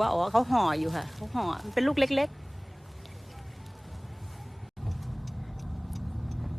ว่าอ๋อเขาห่ออยู่ค่ะเขาห่อมันเป็นลูกเล็กๆ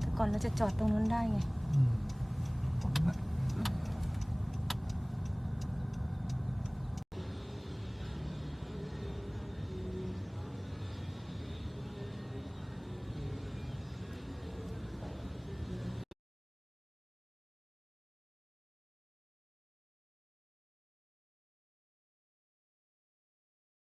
แต่ก่อนเราจะจอดตรงนู้นได้ไง อืมผมว่า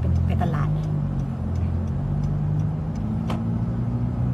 เป็นไปตลาด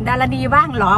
ดารณีบ้างเหรอ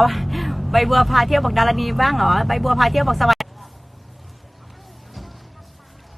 ใบบัวพาเที่ยวบอกดารณีบ้างเหรอ ใบบัวพาเที่ยวบอกสวัสดี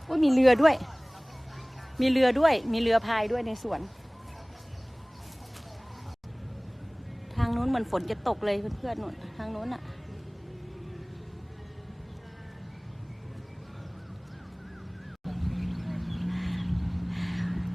อุ้ยมีเรือด้วย มีเรือด้วย มีเรือพายด้วยในสวน ทางนู้นเหมือนฝนจะตกเลยเพื่อนๆนู่นทางนู้นอะ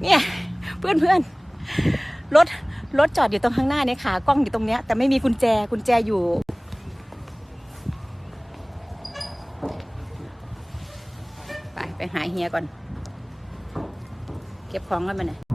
เนี่ย เพื่อนๆรถ รถจอดอยู่ตรงข้างหน้าเนี่ยค่ะกล้องอยู่ตรงเนี้ยแต่ไม่มีกุญแจกุญแจอยู่ ไป ไปหาเฮียก่อน เก็บของกันมาหน่อย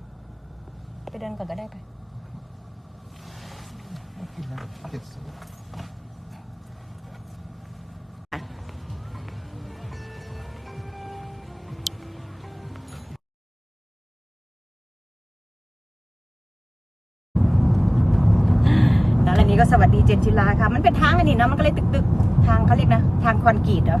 นนี้ก็สวัสดีเจนจิลาค่ะ มันเป็นทางอันนี้เนอะมันก็เลยตึกตึกๆทางเขาเรียกนะ ทางคอนกรีตเหรอ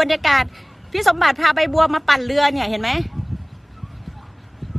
บรรยากาศพี่สมบัติพาใบบัวมาปั่นเรือเนี่ยเห็นไหม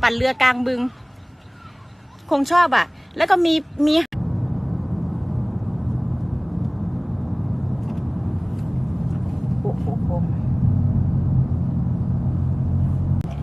ปั่นเรือกลางบึง คงชอบอะ แล้วก็มีมี โอ้โห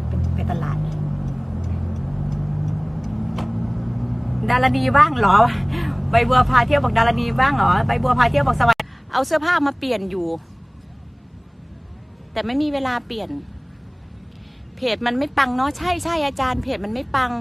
เป็นไปตลาด ดารณีบ้างเหรอ ใบบัวพาเที่ยวบอกดารณีบ้างเหรอ ใบบัวพาเที่ยวบอกสวัสดีเอาเสื้อผ้ามาเปลี่ยนอยู่ แต่ไม่มีเวลาเปลี่ยน เพจมันไม่ปังเนาะ ใช่ใช่อาจารย์ เพจมันไม่ปัง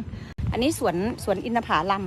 อันนี้สวนสวนอินทผลัม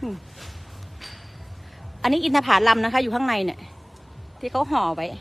อืมอันนี้อินทผลัมนะคะ อยู่ข้างในเนี่ย ที่เขาห่อไว้ อา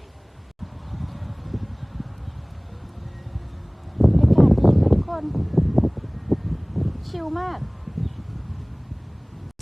กาศดีค่ะทุกคน ชิลมาก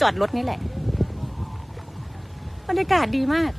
จอดรถนี่แหละ บรรยากาศดีมาก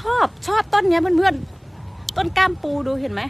ชอบชอบต้นเนี้ยเพื่อนๆ ต้นกล้ามปูดูเห็นไหม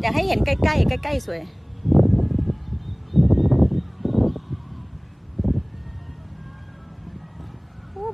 อยากให้เห็นใกล้ๆใกล้ๆสวย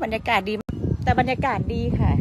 บรรยากาศดี แต่บรรยากาศดีค่ะ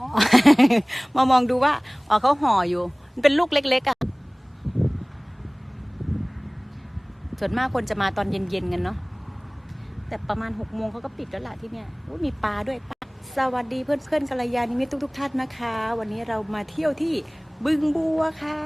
อ๋อ มามองดูว่าอ๋อเขาห่ออยู่มันเป็นลูกเล็ก ๆอะ่ะส่วนมากคนจะมาตอนเย็นๆกันเนาะแต่ประมาณหกโมงเขาก็ปิดแล้วล่ะที่เนี่ยมีปลาด้วยปลาสวัสดีเพื่อนๆกัลยาณิมิตทุกๆท่านนะคะ วันนี้เรามาเที่ยวที่บึงบัวค่ะ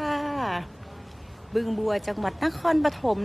บึงบัวจังหวัดนครปฐม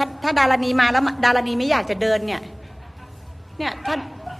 ถ้าถ้าดารณีมาแล้วดารณีไม่อยากจะเดินเนี่ย เนี่ยถ้า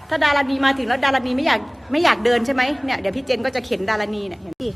ถ้าดารณีมาถึงแล้วดารณีไม่อยากไม่อยากเดินใช่ไหมเนี่ยเดี๋ยวพี่เจนก็จะเข็นดารณีเนี่ยเห็นดิ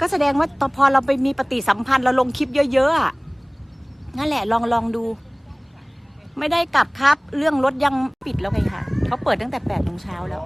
ก็แสดงว่าตอพอเราไปมีปฏิสัมพันธ์เราลงคลิปเยอะๆนั่นแหละลองลองดู ไม่ได้กลับครับ เรื่องรถยังปิดแล้วไงคะเขาเปิดตั้งแต่แปดโมงเช้าแล้ว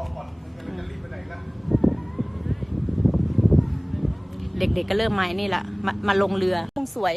เด็กๆก็เริ่มมาอ้นี่ละมามาลงเรือคงสวย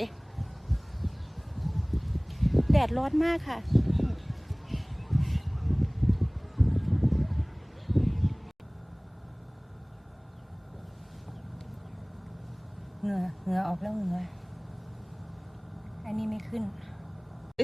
ดดร้อนมากค่ะ เหงื่อเหงื่อออกแล้วเหงื่ออันนี้ไม่ขึ้น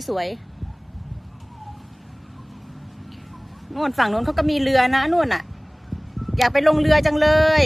สวยๆนู่นฝั่งนู้นเขาก็มีเรือนะนู่นอะ อยากไปลงเรือจังเลย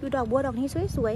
ดูดอกบัวดอกนี้สวยสวย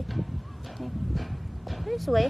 ๆนี่สวย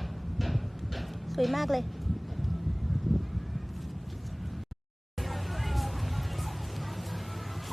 สวยมากเลย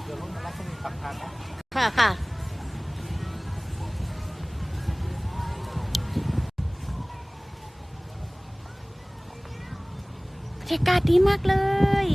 เดี๋ยวรุ่นรักก็มีปักทานนะค่ะค่ะบรรยากาศดีมากเลย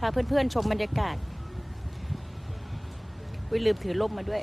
พาเพื่อนๆชมบรรยากาศวิลืมถือร่มมาด้วย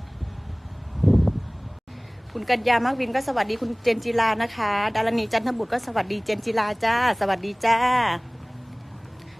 คุณกัญญามักวินก็สวัสดีคุณเจนจิลานะคะ ดารณีจันทบุตรก็สวัสดีเจนจิลาจ้า สวัสดีจ้า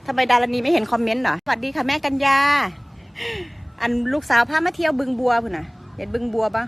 ทำไมดารณีไม่เห็นคอมเมนต์หรอสวัสดีค่ะแม่กัญญา อันลูกสาวพามาเที่ยวบึงบัวพุ่นน่ะเห็นบึงบัวปะ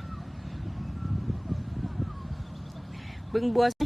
บึงบัวสิ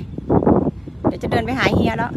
เดี๋ยวจะเดินไปหาเฮียแล้ว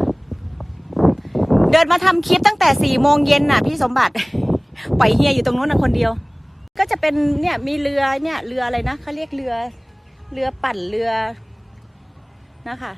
เดินมาทำคลิปตั้งแต่สี่โมงเย็นน่ะ พี่สมบัติปล่อยเฮียอยู่ตรงนู้นน่ะคนเดียว ก็จะเป็นเนี่ยมีเรือเนี่ยเรืออะไรนะเขาเรียกเรือ เรือปั่นเรือนะคะ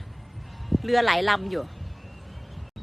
เรือหลายลำอยู่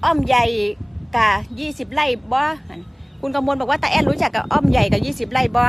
อ้อมใหญ่กะยี่สิบไร่บ่คุณกำมลบอกว่าตาแอนรู้จักกับอ้อมใหญ่กับยี่สิบไร่บ่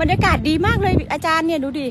บรรยากาศดีมากเลยอาจารย์เนี่ยดูดิ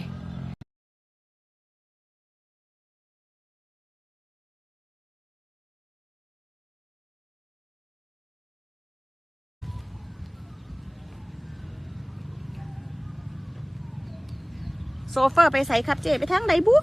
โซเฟอร์ไปใส่ครับเจไปทางไหนบุ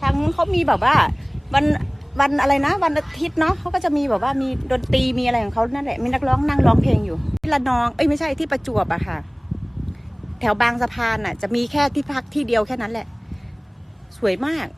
ทางนู้นเขามีแบบว่า วันวันอะไรนะ วันอาทิตย์เนาะเขาก็จะมีแบบว่ามีดนตรีมีอะไรของเขานั่นแหละมีนักร้องนั่งร้องเพลงอยู่ที่ละนองเอ้ยไม่ใช่ที่ประจวบอะค่ะ แถวบางสะพานอะจะมีแค่ที่พักที่เดียวแค่นั้นแหละ สวยมาก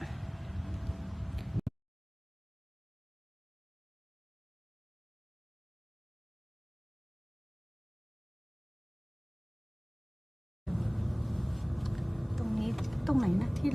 ตรงนี้ตรงไหนนะที่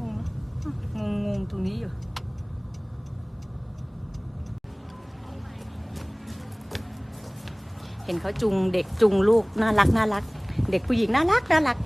งงงงงงตรงนี้อยู่ เห็นเขาจุงเด็กจุงลูกน่ารักน่ารัก เด็กผู้หญิงน่ารักน่ารัก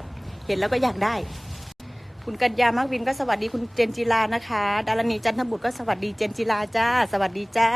เห็นแล้วก็อยากได้ คุณกัญญามักวินก็สวัสดีคุณเจนจิลานะคะ ดารณีจันทบุตรก็สวัสดีเจนจิลาจ้า สวัสดีจ้า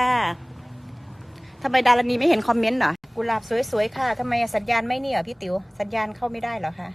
ทำไมดารณีไม่เห็นคอมเมนต์เหรอกุหลาบสวยๆค่ะทำไมสัญญาณไม่เนี่ยพี่ติ๋วสัญญาณเข้าไม่ได้เหรอคะ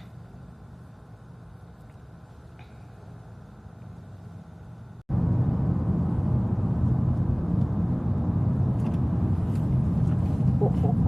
โอ้โหโห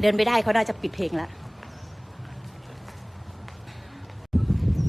เดินไปได้เขาน่าจะปิดเพลงแล้ว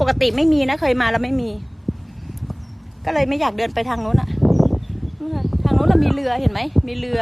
ปกติไม่มีนะเคยมาแล้วไม่มี ก็เลยไม่อยากเดินไปทางนู้นอะทางนู้นเรามีเรือเห็นไหมมีเรือ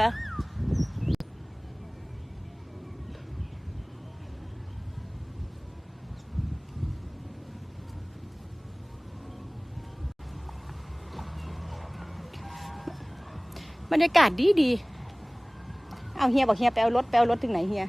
บรรยากาศดีดี เอาเฮียบอกเฮียไปเอารถไปเอารถถึงไหนเฮีย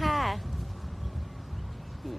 ค่ะนี่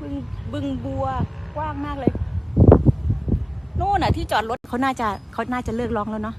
บึงบึงบัวกว้างมากเลยนู่นน่ะ ที่จอดรถเขาน่าจะเขาน่าจะเลิกร้องแล้วเนาะ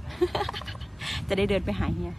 จะได้เดินไปหาเฮีย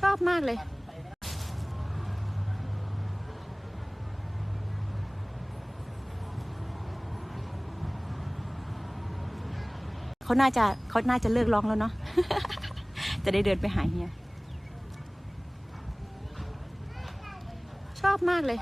ชอบมากเลย เขาน่าจะเขาน่าจะเลิกร้องแล้วเนาะจะได้เดินไปหาเฮียชอบมากเลย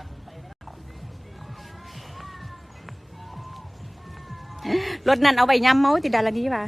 รถนั้นเอาไปย้ำเมาติดดารานี้ป่ะ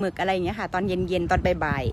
หมึกอะไรอย่างเงี้ยค่ะ ตอนเย็นๆตอนบ่าย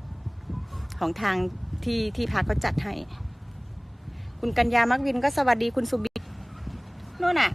ๆของทางที่ที่พักเขาจัดให้ คุณกัญญามักวินก็สวัสดีคุณสุบินู่นน่ะ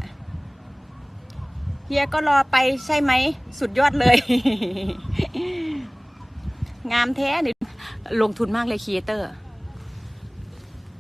เฮียก็รอไปใช่ไหม สุดยอดเลย งามแท้นี่ลงทุนมากเลยครีเอเตอร์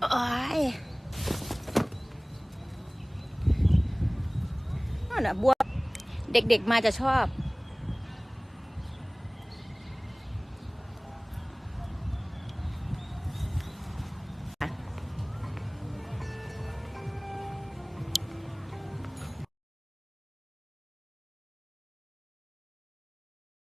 โอ้ยนั่นน่ะบัวเด็กๆมาจะชอบ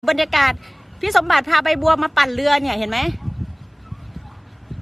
บรรยากาศพี่สมบัติพาใบบัวมาปั่นเรือเนี่ยเห็นไหม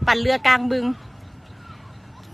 ปั่นเรือกลางบึง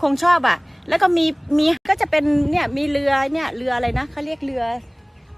คงชอบอะ แล้วก็มีมีก็จะเป็นเนี่ยมีเรือเนี่ยเรืออะไรนะเขาเรียกเรือ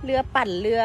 เรือปั่นเรือ